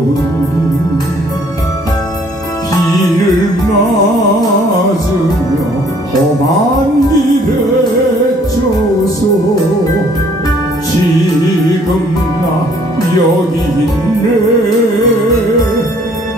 외로운 길을 맞으며 험한 길에 쪄서 지금 나 여기 있네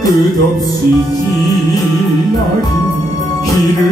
끝없이 지나긴 길을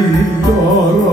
따라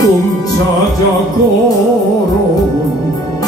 꿈 찾아 걸어온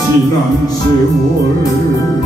지난 세월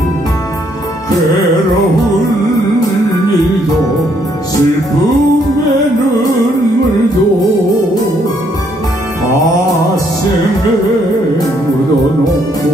괴로운 일도 슬픔의 눈물도 가슴에 묻어놓고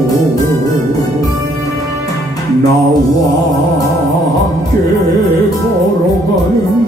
나와 함께 걸어가는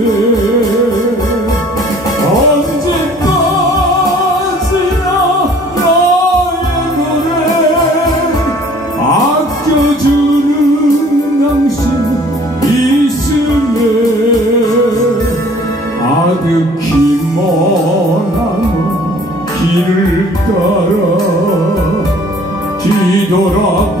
뒤돌아보면은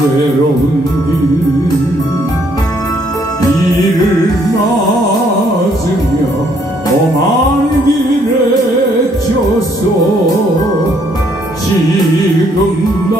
외로운 길. 이를 맞으며 험한 길에 져서 지금 나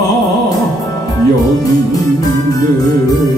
여기 있네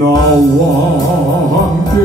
나와 함께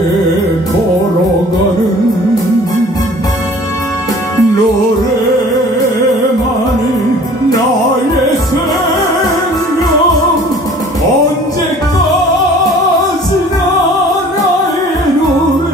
걸어가는 노래만이 나의 생명 언제까지나 나의 노래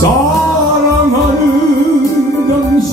사랑하는 당신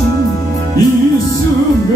있음에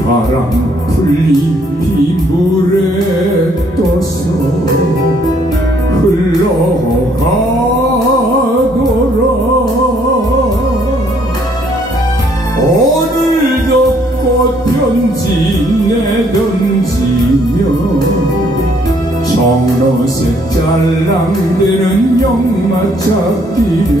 어색 잘랑대는 역마차 길에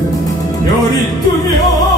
열이 뜨면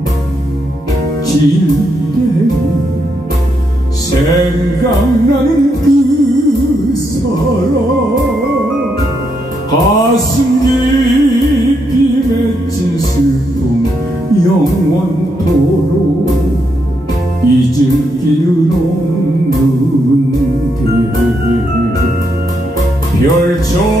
Your joy.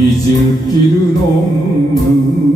이제길은 없는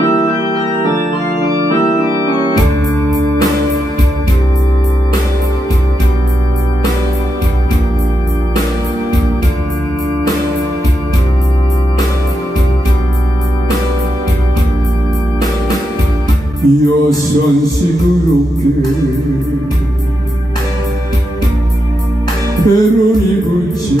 per ogni Peroni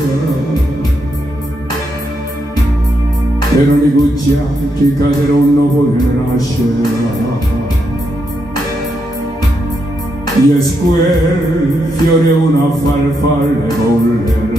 per ogni Guccia che caderò un caderanno poi nascerà. Yes quel fiore una farfalla volerà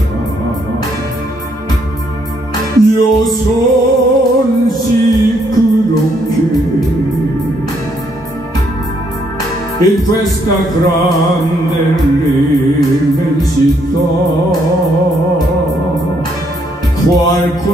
Io son sicuro che in questa grande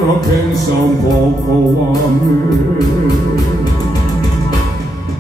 og ensom borg over mø.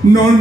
Når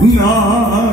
난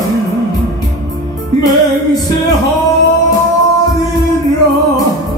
맹세하리라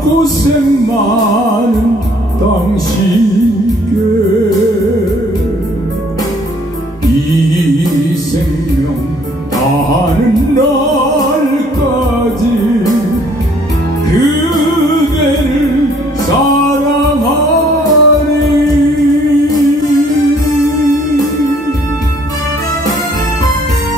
고생만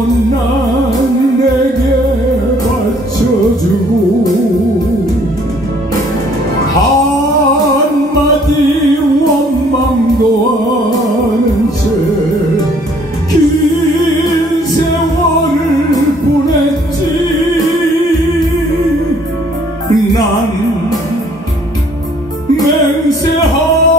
Oh.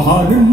하는